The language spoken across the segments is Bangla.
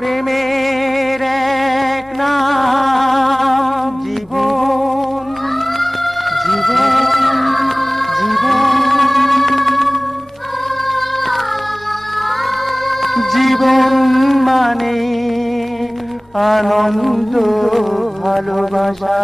প্রেমের এক নাম জীবন। জীবন জীবন। জীবন মানে আনন্দ ভালোবাসা।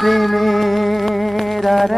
প্রেমের আর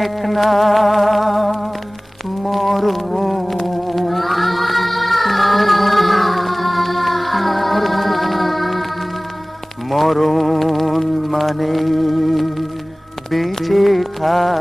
এক নাম।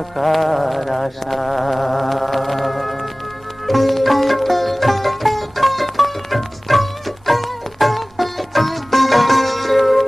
থাকার আশা।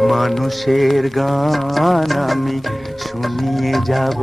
মানুষের গান আমি শুনিয়ে যাব।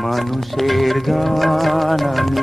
মানুষের গান আমি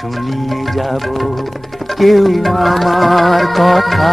শুনিয়ে যাব। কেউ আমার কথা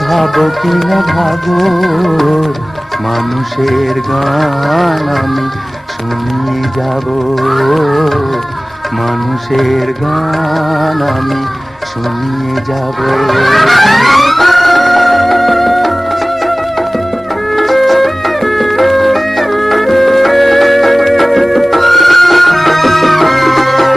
ভাবো কি না ভাবো। মানুষের গান আমি শুনিয়ে যাব। মানুষের গান আমি শুনিয়ে যাব।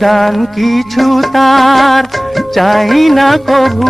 প্রতিদান কিছু তার চাই না কভু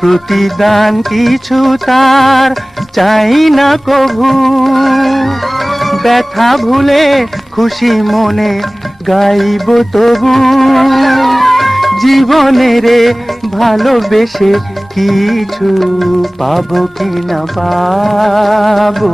প্রতিদান কিছু তার চাই না কভু ব্যথা ভুলে খুশি মনে গাইব তবু। জীবনেরে ভালোবেসে কিছু পাবো কি না পাবো?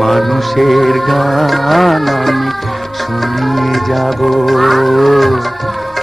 মানুষের গান আমি শুনিয়ে যাব।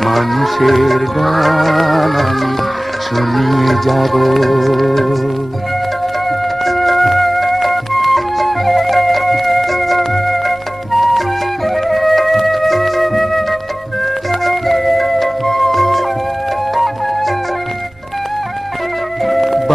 মানুষের গান আমি শুনিয়ে যাব।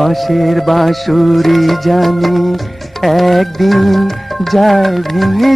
বাঁশের বাঁশুরি জানি একদিন যায় ভেঙে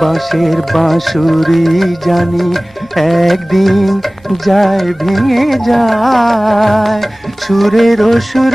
বাঁশের বাঁশুরি জানি একদিন যায় ভেঙে যায়। সুরের সুর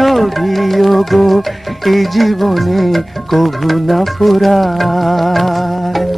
গো এই জীবনে কভু না ফুরায়।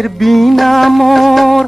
হৃদয়ের বিনা মোর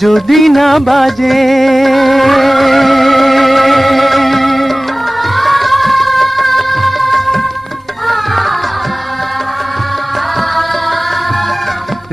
যদি না বাজে।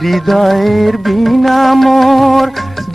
হৃদয়ের বিনা মোর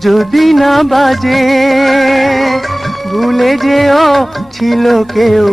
যদি না বাজে। ভুলে যেও ছিল কেউ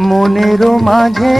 মনেরও মাঝে।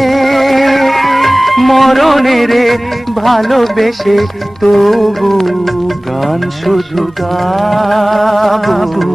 মরণেরে ভালোবেসে তবু গান শুধু গাবো।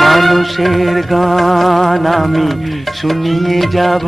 মানুষের গান আমি শুনিয়ে যাব।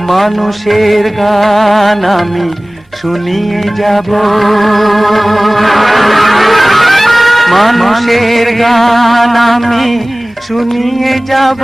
মানুষের গান আমি শুনিয়ে যাব। মানুষের গান আমি শুনিয়ে যাব।